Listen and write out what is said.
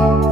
Bye.